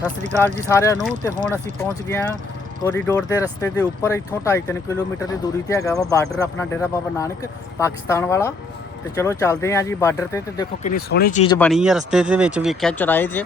ਸਤਿ ਸ੍ਰੀ ਅਕਾਲ ਜੀ ਸਾਰਿਆਂ ਨੂੰ ਤੇ ਹੁਣ ਅਸੀਂ ਪਹੁੰਚ ਗਏ ਹਾਂ ਕੋਰੀਡੋਰ ਦੇ ਰਸਤੇ ਦੇ ਉੱਪਰ, ਇੱਥੋਂ 2.5 ਕਿਲੋਮੀਟਰ ਦੀ ਦੂਰੀ ਤੇ ਹੈਗਾ ਵਾ ਬਾਰਡਰ ਆਪਣਾ ਡੇਰਾ ਬਾਬਾ ਨਾਨਕ, ਪਾਕਿਸਤਾਨ ਵਾਲਾ। ਤੇ ਚਲੋ ਚੱਲਦੇ ਹਾਂ ਜੀ ਬਾਰਡਰ ਤੇ ਤੇ ਦੇਖੋ ਕਿੰਨੀ ਸੋਹਣੀ ਚੀਜ਼ ਬਣੀ ਹੈ ਰਸਤੇ ਦੇ ਵਿੱਚ, ਵੇਖਿਆ ਚੁਰਾਏ 'ਚ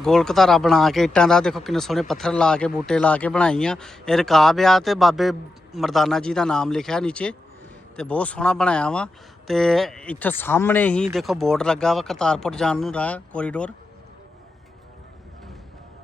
ਗੋਲਕਤਾਰਾ ਬਣਾ ਕੇ ਇੱਟਾਂ ਦਾ, ਦੇਖੋ ਕਿੰਨੇ ਸੋਹਣੇ ਪੱਥਰ ਲਾ ਕੇ, ਬੂਟੇ ਲਾ ਕੇ ਬਣਾਈਆਂ। ਇਹ ਰਕਾਬ ਆ ਤੇ ਬਾਬੇ ਮਰਦਾਨਾ ਜੀ ਦਾ ਨਾਮ ਲਿਖਿਆ ਨੀਚੇ। ਤੇ ਬਹੁਤ ਸੋਹਣਾ ਬਣਾਇਆ ਵਾ। ਤੇ ਇੱਥੇ ਸਾਹਮਣੇ ਹੀ ਦੇਖੋ ਬੋਰਡ ਲੱਗਾ ਵਾ ਕਰਤਾਰਪੁਰ ਜਾਣ ਨੂੰ ਰਾਹ, ਕੋਰੀਡੋਰ।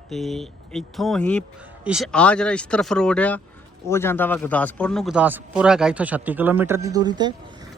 ਤੇ ਇੱਥੋਂ ਹੀ ਇਸ ਆ ਜਿਹੜਾ ਇਸ ਤਰਫ ਰੋਡ ਆ, ਉਹ ਜਾਂਦਾ ਵਾ ਗੁਰਦਾਸਪੁਰ ਨੂੰ। ਗੁਰਦਾਸਪੁਰ ਹੈਗਾ ਇੱਥੋਂ 36 ਕਿਲੋਮੀਟਰ ਦੀ ਦੂਰੀ ਤੇ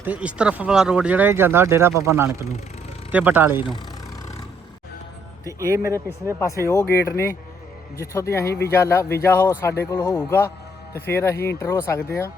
ਤੇ ਇਸ ਤਰਫ ਵਾਲਾ ਰੋਡ ਜਿਹੜਾ ਇਹ ਜਾਂਦਾ ਡੇਰਾ ਬਾਬਾ ਨਾਨਕ ਨੂੰ ਤੇ ਬਟਾਲੇ ਨੂੰ। ਤੇ ਇਹ ਮੇਰੇ ਪਿਛਲੇ ਪਾਸੇ ਉਹ ਗੇਟ ਨੇ, ਜਿੱਥੋਂ ਦੀ ਅਸੀਂ ਵੀਜ਼ਾ ਲਾ- ਵੀਜ਼ਾ ਹੋ ਸਾਡੇ ਕੋਲ ਹੋਊਗਾ ਤੇ ਫਿਰ ਅਸੀਂ ਇੰਟਰ ਹੋ ਸਕਦੇ ਆ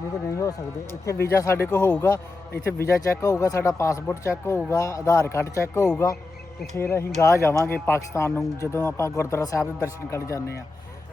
ਨਹੀਂ ਤਾਂ ਨਹੀਂ ਹੋ ਸਕਦੇ। ਇੱਥੇ ਵੀਜ਼ਾ ਸਾਡੇ ਕੋਲ ਹੋਊਗਾ, ਇੱਥੇ ਵੀਜ਼ਾ ਚੈੱਕ ਹੋਊਗਾ, ਸਾਡਾ ਪਾਸਪੋਰਟ ਚੈੱਕ ਹੋਊਗਾ, ਆਧਾਰ ਕਾਰਡ ਚੈੱਕ ਹੋਊਗਾ। ਤੇ ਫਿਰ ਅਸੀਂ ਗਾਹ ਜਾਵਾਂਗੇ ਪਾਕਿਸਤਾਨ ਨੂੰ, ਜਦੋਂ ਆਪਾਂ ਗੁਰਦੁਆਰਾ ਸਾਹਿਬ ਦੇ ਦਰਸ਼ਨ ਕਰਨ ਜਾਂਦੇ ਆ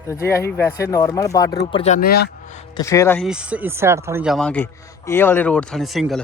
ਤੇ ਜੇ ਅਸੀਂ ਵੈਸੇ ਨਾਰਮਲ ਬਾਰਡਰ ਉੱਪਰ ਜਾਂਦੇ ਆ ਤੇ ਫਿਰ ਅਸੀਂ ਇਸ ਇਸ ਸਾਈਡ ਥਾਣੀ ਜਾਵਾਂਗੇ। ਇਹ ਵਾਲੇ ਰੋਡ ਥਾਣੀ ਸਿੰਗਲ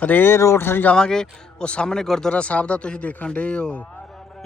ਫਿਰ ਇਹ ਰੋਡ ਥਾਣੀ ਜਾਵਾਂਗੇ, ਉਹ ਸਾਹਮਣੇ ਗੁਰਦੁਆਰਾ ਸਾਹਿਬ ਦਾ ਤੁਸੀਂ ਦੇਖਣ ਦੇ ਉਹ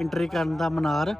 ਐਂਟਰੀ ਕਰਨ ਦਾ ਮਨਾਰ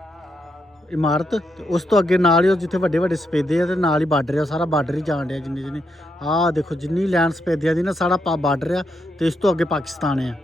ਇਮਾਰਤ। ਤੇ ਉਸ ਤੋਂ ਅੱਗੇ ਨਾਲ ਹੀ ਉਹ ਜਿੱਥੇ ਵੱਡੇ ਵੱਡੇ ਸਪੇਦੇ ਆ, ਤੇ ਨਾਲ ਹੀ ਬਾਰਡਰ ਆ, ਉਹ ਸਾਰਾ ਬਾਰਡਰ ਹੀ ਜਾਣ ਡਿਆ ਜਿੰਨੇ ਜਿੰਨੇ। ਆਹ ਦੇਖੋ, ਜਿੰਨੀ ਲੈਂਡ ਸਪੇਦਿਆਂ ਦੀ ਨਾ, ਸਾਰਾ ਪਾ ਬਾਰਡਰ ਆ, ਤੇ ਇਸ ਤੋਂ ਅੱਗੇ ਪਾਕਿਸਤਾਨ ਆ।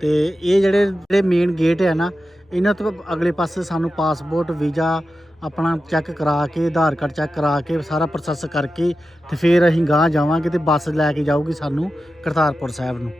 ਤੇ ਇਹ ਜਿਹੜੇ ਜਿਹੜੇ ਮੇਨ ਗੇਟ ਆ ਨਾ, ਇਹਨਾਂ ਤੋਂ ਅਗਲੇ ਪਾਸੇ ਸਾਨੂੰ ਪਾਸਪੋਰਟ ਵੀਜ਼ਾ ਆਪਣਾ ਚੈੱਕ ਕਰਾ ਕੇ, ਆਧਾਰ ਕਾਰਡ ਚੈੱਕ ਕਰਾ ਕੇ ਸਾਰਾ ਪ੍ਰੋਸੈਸ ਕਰਕੇ ਤੇ ਫਿਰ ਅਸੀਂ ਗਾਂਹ ਜਾਵਾਂਗੇ ਤੇ ਬੱਸ ਲੈ ਕੇ ਜਾਊਗੀ ਸਾਨੂੰ ਕਰਤਾਰਪੁਰ ਸਾਹਿਬ ਨੂੰ।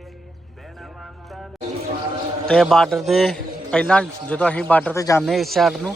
ਤੇ ਬਾਰਡਰ ਦੇ ਪਹਿਲਾਂ ਜਦੋਂ ਅਸੀਂ ਬਾਰਡਰ ਤੇ ਜਾਂਦੇ ਇਸ ਸਾਈਡ ਨੂੰ,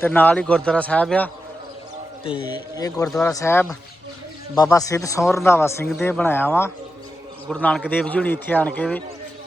ਤੇ ਨਾਲ ਹੀ ਗੁਰਦੁਆਰਾ ਸਾਹਿਬ ਆ। ਤੇ ਇਹ ਗੁਰਦੁਆਰਾ ਸਾਹਿਬ ਬਾਬਾ ਸਿੱਧ ਸੌਰ ਰੰਧਾਵਾ ਸਿੰਘ ਦੇ ਬਣਾਇਆ ਵਾ। ਗੁਰੂ ਨਾਨਕ ਦੇਵ ਜੀ ਹੁਣੀ ਇੱਥੇ ਆਣ ਕੇ ਵੀ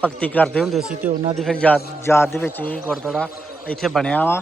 ਭਗਤੀ ਕਰਦੇ ਹੁੰਦੇ ਸੀ ਤੇ ਉਹਨਾਂ ਦੀ ਫਿਰ ਯਾਦ ਯਾਦ ਦੇ ਵਿੱਚ ਇਹ ਗੁਰਦੁਆਰਾ ਇੱਥੇ ਬਣਿਆ ਵਾ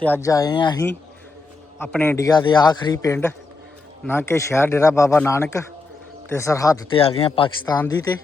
ਤੇ ਅੱਜ ਆਏ ਆ ਅਸੀਂ ਆਪਣੇ ਇੰਡੀਆ ਦੇ ਆਖਰੀ ਪਿੰਡ ਨਾ ਕਿ ਸ਼ਹਿਰ ਡੇਰਾ ਬਾਬਾ ਨਾਨਕ ਤੇ ਸਰਹੱਦ ਤੇ ਆ ਗਏ ਆ ਪਾਕਿਸਤਾਨ ਦੀ ਤੇ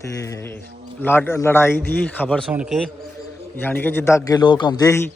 ਤੇ ਲੜਾਈ ਦੀ ਖਬਰ ਸੁਣ ਕੇ ਯਾਨੀ ਕਿ ਜਿੱਦਾਂ ਅੱਗੇ ਲੋਕ ਆਉਂਦੇ ਸੀ,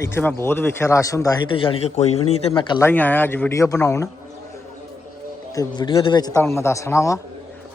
ਇੱਥੇ ਮੈਂ ਬਹੁਤ ਵੇਖਿਆ ਰਸ਼ ਹੁੰਦਾ ਸੀ ਤੇ ਯਾਨੀ ਕਿ ਕੋਈ ਵੀ ਨਹੀਂ ਤੇ ਮੈਂ ਇਕੱਲਾ ਹੀ ਆਇਆ ਅੱਜ ਵੀਡੀਓ ਬਣਾਉਣ। ਤੇ ਵੀਡੀਓ ਦੇ ਵਿੱਚ ਤੁਹਾਨੂੰ ਮੈਂ ਦੱਸਣਾ ਵਾ,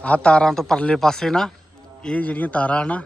ਆਹ ਤਾਰਾਂ ਤੋਂ ਪਰਲੇ ਪਾਸੇ ਨਾ ਇਹ ਜਿਹੜੀਆਂ ਤਾਰਾਂ ਨਾ,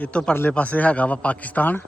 ਇਹ ਤੋਂ ਪਰਲੇ ਪਾਸੇ ਹੈਗਾ ਵਾ ਪਾਕਿਸਤਾਨ।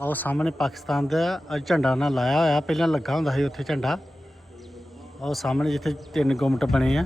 ਆਹ ਉਹ ਸਾਹਮਣੇ ਪਾਕਿਸਤਾਨ ਦਾ ਝੰਡਾ ਨਾ ਲਾਇਆ ਹੋਇਆ, ਪਹਿਲਾਂ ਲੱਗਾ ਹੁੰਦਾ ਸੀ ਉੱਥੇ ਝੰਡਾ। ਆਹ ਉਹ ਸਾਹਮਣੇ ਜਿੱਥੇ ਤਿੰਨ ਗੁੰਮਟ ਬਣੇ ਆ।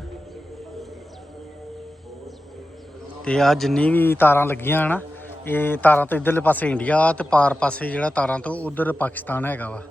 ਤੇ ਆ ਜਿੰਨੀ ਵੀ ਤਾਰਾਂ ਲੱਗੀਆਂ ਹਨ ਇਹ ਤਾਰਾਂ ਤੋਂ ਇਧਰਲੇ ਪਾਸੇ ਇੰਡੀਆ ਤੇ ਪਾਰ ਪਾਸੇ ਜਿਹੜਾ ਤਾਰਾਂ ਤੋਂ ਉਧਰ ਪਾਕਿਸਤਾਨ ਹੈਗਾ ਵਾ।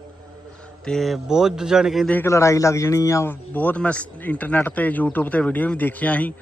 ਤੇ ਬਹੁਤ ਜਾਣੇ ਕਹਿੰਦੇ ਸੀ ਕਿ ਲੜਾਈ ਲੱਗ ਜਣੀ ਆ। ਬਹੁਤ ਮੈਂ ਇੰਟਰਨੈਟ ਤੇ, YouTube ਤੇ ਵੀਡੀਓ ਵੀ ਦੇਖਿਆ ਸੀ।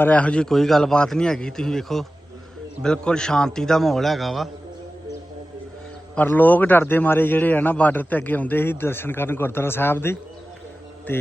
ਪਰ ਇਹੋ ਜਿਹੀ ਕੋਈ ਗੱਲਬਾਤ ਨਹੀਂ ਹੈਗੀ, ਤੁਸੀਂ ਵੇਖੋ। ਬਿਲਕੁਲ ਸ਼ਾਂਤੀ ਦਾ ਮਾਹੌਲ ਹੈਗਾ ਵਾ। ਪਰ ਲੋਕ ਡਰਦੇ ਮਾਰੇ ਜਿਹੜੇ ਆ ਨਾ, ਬਾਰਡਰ ਤੇ ਅੱਗੇ ਆਉਂਦੇ ਸੀ ਦਰਸ਼ਨ ਕਰਨ ਗੁਰਦੁਆਰਾ ਸਾਹਿਬ ਦੇ। ਤੇ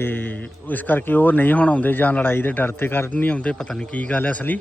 ਇਸ ਕਰਕੇ ਉਹ ਨਹੀਂ ਹੁਣ ਆਉਂਦੇ ਜਾਂ ਲੜਾਈ ਦੇ ਡਰ ਤੇ ਕਾਰਨ ਨਹੀਂ ਆਉਂਦੇ, ਪਤਾ ਨਹੀਂ ਕੀ ਗੱਲ ਹੈ ਅਸਲੀ।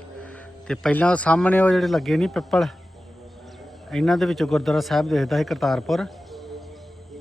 ਤੇ ਪਹਿਲਾਂ ਸਾਹਮਣੇ ਉਹ ਜਿਹੜੇ ਲੱਗੇ ਨਹੀਂ ਪਿੱਪਲ, ਇਹਨਾਂ ਦੇ ਵਿੱਚ ਗੁਰਦੁਆਰਾ ਸਾਹਿਬ ਦੇਖਦਾ ਸੀ ਕਰਤਾਰਪੁਰ।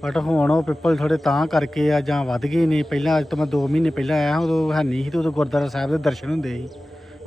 ਬਟ ਹੁਣ ਉਹ ਪਿੱਪਲ ਥੋੜੇ ਤਾਂ ਕਰਕੇ ਆ ਜਾਂ ਵੱਧ ਗਏ ਨੇ। ਪਹਿਲਾਂ ਅੱਜ ਤੋਂ ਮੈਂ 2 ਮਹੀਨੇ ਪਹਿਲਾਂ ਆਇਆ ਉਦੋਂ ਹੈ ਨਹੀਂ ਸੀ ਤੇ ਉਦੋਂ ਗੁਰਦੁਆਰਾ ਸਾਹਿਬ ਦੇ ਦਰਸ਼ਨ ਹੁੰਦੇ ਸੀ।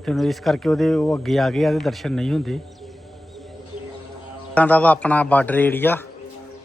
ਤੇ ਹੁਣ ਇਸ ਕਰਕੇ ਉਹਦੇ ਉਹ ਅੱਗੇ ਆ ਗਏ ਆ ਤੇ ਦਰਸ਼ਨ ਨਹੀਂ ਹੁੰਦੇ। ਤਾਂ ਦਾ ਵਾ ਆਪਣਾ ਬਾਰਡਰ ਏਰੀਆ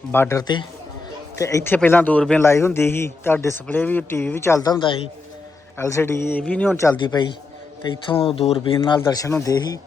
ਬਾਰਡਰ ਤੇ। ਤੇ ਇੱਥੇ ਪਹਿਲਾਂ ਦੂਰਬੀਨ ਲਾਈ ਹੁੰਦੀ ਸੀ। ਤਾਂ ਡਿਸਪਲੇ ਵੀ ਟੀਵੀ ਵੀ ਚੱਲਦਾ ਹੁੰਦਾ ਸੀ। LCD ਇਹ ਵੀ ਨਹੀਂ ਹੁਣ ਚੱਲਦੀ ਪਈ। ਤੇ ਇੱਥੋਂ ਦੂਰਬੀਨ ਨਾਲ ਦਰਸ਼ਨ ਹੁੰਦੇ ਸੀ।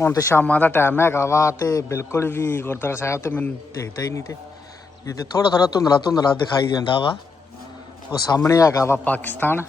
ਹੁਣ ਤੇ ਸ਼ਾਮਾਂ ਦਾ ਟਾਈਮ ਹੈਗਾ ਵਾ ਤੇ ਬਿਲਕੁਲ ਵੀ ਗੁਰਦੁਆਰਾ ਸਾਹਿਬ ਤੇ ਮੈਨੂੰ ਦੇਖਦਾ ਹੀ ਨਹੀਂ ਤੇ। ਜਿੱਥੇ ਤੇ ਥੋੜਾ ਥੋੜਾ ਧੁੰਦਲਾ ਧੁੰਦਲਾ ਦਿਖਾਈ ਦਿੰਦਾ ਵਾ, ਉਹ ਸਾਹਮਣੇ ਹੈਗਾ ਵਾ ਪਾਕਿਸਤਾਨ।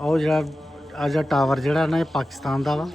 ਉਹ ਜਿਹੜਾ ਆ ਟਾਵਰ ਜਿਹੜਾ ਨਾ ਇਹ ਪਾਕਿਸਤਾਨ ਦਾ ਵਾ,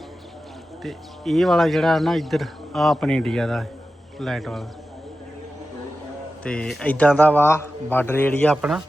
ਤੇ ਇਹ ਵਾਲਾ ਜਿਹੜਾ ਨਾ ਇੱਧਰ ਆ ਆਪਣੇ ਇੰਡੀਆ ਦਾ ਲਾਈਟ ਵਾਲਾ। ਤੇ ਇਦਾਂ ਦਾ ਵਾ ਬਾਰਡਰ ਏਰੀਆ ਆਪਣਾ।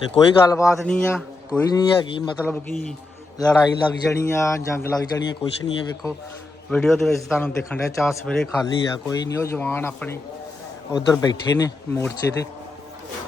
ਤੇ ਕੋਈ ਗੱਲਬਾਤ ਨਹੀਂ ਆ, ਕੋਈ ਨਹੀਂ ਹੈਗੀ, ਮਤਲਬ ਕਿ ਲੜਾਈ ਲੱਗ ਜਾਣੀ ਆ, ਜੰਗ ਲੱਗ ਜਾਣੀ ਆ, ਕੁਛ ਨਹੀਂ ਆ, ਵੇਖੋ। ਵੀਡੀਓ ਦੇ ਵਿੱਚ ਤੁਹਾਨੂੰ ਦੇਖਣ ਡਿਆ, ਚਾਹ ਸਵੇਰੇ ਖਾਲੀ ਆ, ਕੋਈ ਨਹੀਂ ਉਹ ਜਵਾਨ ਆਪਣੇ ਉਧਰ ਬੈਠੇ ਨੇ ਮੋਰਚੇ ਤੇ।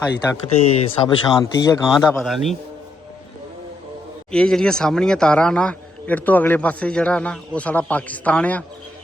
ਹਜੇ ਤੱਕ ਤੇ ਸਭ ਸ਼ਾਂਤੀ ਆ ਗਾਂ ਦਾ ਪਤਾ ਨਹੀਂ ਇਹ ਜਿਹੜੀਆਂ ਸਾਹਮਣੀਆਂ ਤਾਰਾਂ ਨਾ ਇਹ ਤੋਂ ਅਗਲੇ ਪਾਸੇ ਜਿਹੜਾ ਨਾ, ਉਹ ਸਾਡਾ ਪਾਕਿਸਤਾਨ ਆ।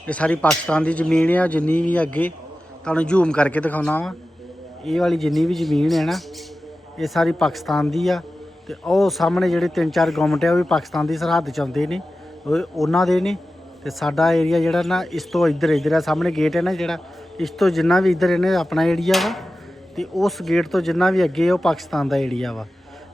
ਇਹ ਸਾਰੀ ਪਾਕਿਸਤਾਨ ਦੀ ਜ਼ਮੀਨ ਆ, ਜਿੰਨੀ ਵੀ ਅੱਗੇ ਤੁਹਾਨੂੰ ਜ਼ੂਮ ਕਰਕੇ ਦਿਖਾਉਣਾ ਵਾ। ਇਹ ਵਾਲੀ ਜਿੰਨੀ ਵੀ ਜ਼ਮੀਨ ਹੈ ਨਾ, ਇਹ ਸਾਰੀ ਪਾਕਿਸਤਾਨ ਦੀ ਆ। ਤੇ ਉਹ ਸਾਹਮਣੇ ਜਿਹੜੇ ਤਿੰਨ ਚਾਰ ਗਵਰਨਮੈਂਟ ਆ, ਉਹ ਵੀ ਪਾਕਿਸਤਾਨ ਦੀ ਸਰਹੱਦ ਚ ਆਉਂਦੇ ਨੇ, ਉਹ ਉਹਨਾਂ ਦੇ ਨੇ। ਤੇ ਸਾਡਾ ਏਰੀਆ ਜਿਹੜਾ ਨਾ ਇਸ ਤੋਂ ਇੱਧਰ ਇੱਧਰ ਆ, ਸਾਹਮਣੇ ਗੇਟ ਹੈ ਨਾ ਜਿਹੜਾ, ਇਸ ਤੋਂ ਜਿੰਨਾ ਵੀ ਇੱਧਰ ਇਹਨੇ ਆਪਣਾ ਏਰੀਆ ਵਾ, ਤੇ ਉਸ ਗੇਟ ਤੋਂ ਜਿੰਨਾ ਵੀ ਅੱਗੇ ਉਹ ਪਾਕਿਸਤਾਨ ਦਾ ਏਰੀਆ ਵਾ।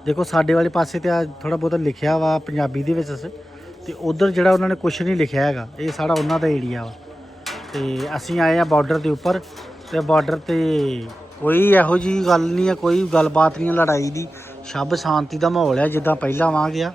ਦੇਖੋ ਸਾਡੇ ਵਾਲੇ ਪਾਸੇ ਤੇ ਆ ਥੋੜਾ ਬਹੁਤਾ ਲਿਖਿਆ ਵਾ ਪੰਜਾਬੀ ਦੇ ਵਿੱਚ ਤੇ ਤੇ ਉਧਰ ਜਿਹੜਾ ਉਹਨਾਂ ਨੇ ਕੁਝ ਨਹੀਂ ਲਿਖਿਆ ਹੈਗਾ, ਇਹ ਸਾਡਾ ਉਹਨਾਂ ਦਾ ਏਰੀਆ ਵਾ। ਤੇ ਅਸੀਂ ਆਏ ਆ ਬਾਰਡਰ ਦੇ ਉੱਪਰ, ਤੇ ਬਾਰਡਰ ਤੇ ਕੋਈ ਇਹੋ ਜੀ ਗੱਲ ਨਹੀਂ ਹੈ ਕੋਈ ਗੱਲਬਾਤ ਨਹੀਂ ਹੈ ਲੜਾਈ ਦੀ ਸ਼ਬ ਸ਼ਾਂਤੀ ਦਾ ਮਾਹੌਲ ਹੈ ਜਿੱਦਾਂ ਪਹਿਲਾਂ ਵਾਂ ਗਿਆ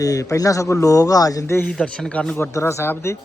ਤੇ ਪਹਿਲਾਂ ਸਗੋਂ ਲੋਕ ਆ ਜਾਂਦੇ ਸੀ ਦਰਸ਼ਨ ਕਰਨ ਗੁਰਦੁਆਰਾ ਸਾਹਿਬ ਦੇ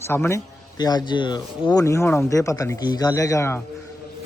ਸਾਹਮਣੇ, ਤੇ ਅੱਜ ਉਹ ਨਹੀਂ ਹੁਣ ਆਉਂਦੇ, ਪਤਾ ਨਹੀਂ ਕੀ ਗੱਲ ਹੈ ਜਾਂ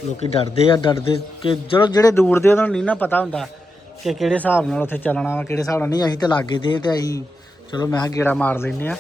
ਲੋਕੀ ਡਰਦੇ ਆ, ਡਰਦੇ ਕਿ ਚਲੋ ਜਿਹੜੇ ਦੂਰ ਦੇ ਉਹਨਾਂ ਨੂੰ ਨਹੀਂ ਨਾ ਪਤਾ ਹੁੰਦਾ ਕਿ ਕਿਹੜੇ ਹਿਸਾਬ ਨਾਲ ਉੱਥੇ ਚੱਲਣਾ ਵਾ, ਕਿਹੜੇ ਹਿਸਾਬ ਨਾਲ ਨਹੀਂ, ਅਸੀਂ ਤੇ ਲਾਗੇ ਦੇ ਤੇ ਅਸੀਂ ਚਲੋ ਮੈਂ ਕਿਹਾ ਗੇੜਾ ਮਾਰ ਲੈਂਦੇ ਆ।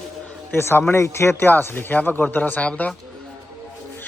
ਤੇ ਸਾਹਮਣੇ ਇੱਥੇ ਇਤਿਹਾਸ ਲਿਖਿਆ ਵਾ ਗੁਰਦੁਆਰਾ ਸਾਹਿਬ ਦਾ।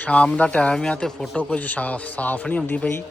ਸ਼ਾਮ ਦਾ ਟਾਈਮ ਆ ਤੇ ਫੋਟੋ ਕੁਝ ਸਾਫ਼ ਸਾਫ਼ ਨਹੀਂ ਹੁੰਦੀ ਪਈ।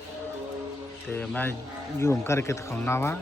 ਤੇ ਮੈਂ ਜ਼ੂਮ ਕਰਕੇ ਦਿਖਾਉਣਾ ਵਾ।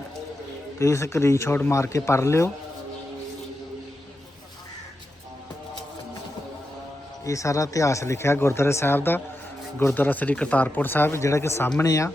ਤੇ ਸਕਰੀਨਸ਼ਾਟ ਮਾਰ ਕੇ ਪੜ ਲਿਓ। ਇਹ ਸਾਰਾ ਇਤਿਹਾਸ ਲਿਖਿਆ ਗੁਰਦੁਆਰਾ ਸਾਹਿਬ ਦਾ। ਗੁਰਦੁਆਰਾ ਸ੍ਰੀ ਕਰਤਾਰਪੁਰ ਸਾਹਿਬ, ਜਿਹੜਾ ਕਿ ਸਾਹਮਣੇ ਆ।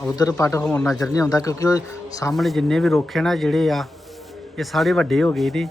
ਉਧਰ ਪਟ ਹੋਣ ਨਜ਼ਰ ਨਹੀਂ ਆਉਂਦਾ, ਕਿਉਂਕਿ ਉਹ ਸਾਹਮਣੇ ਜਿੰਨੇ ਵੀ ਰੁੱਖ ਨਾ ਜਿਹੜੇ ਆ, ਇਹ ਸਾਰੇ ਵੱਡੇ ਹੋ ਗਏ ਨੇ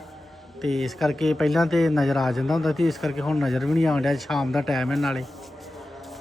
ਤੇ ਇਸ ਕਰਕੇ ਪਹਿਲਾਂ ਤੇ ਨਜ਼ਰ ਆ ਜਾਂਦਾ ਹੁੰਦਾ ਸੀ, ਇਸ ਕਰਕੇ ਹੁਣ ਨਜ਼ਰ ਵੀ ਨਹੀਂ ਆਉਂਦਾ ਸ਼ਾਮ ਦਾ ਟਾਈਮ ਹੈ ਨਾਲੇ।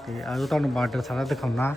ਤੇ ਆਜੋ ਤੁਹਾਨੂੰ ਬਾਰਡਰ ਸਾਰਾ ਦਿਖਾਉਣਾ।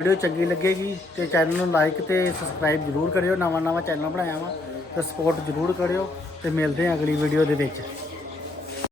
ਵੀਡੀਓ ਚੰਗੀ ਲੱਗੇਗੀ ਤੇ ਚੈਨਲ ਨੂੰ ਲਾਈਕ ਤੇ ਸਬਸਕ੍ਰਾਈਬ ਜ਼ਰੂਰ ਕਰਿਓ ਨਵਾਂ ਨਵਾਂ ਚੈਨਲ ਬਣਾਇਆ ਵਾ, ਤੇ ਸਪੋਰਟ ਜ਼ਰੂਰ ਕਰਿਓ ਤੇ ਮਿਲਦੇ ਹਾਂ ਅਗਲੀ ਵੀਡੀਓ ਦੇ ਵਿੱਚ।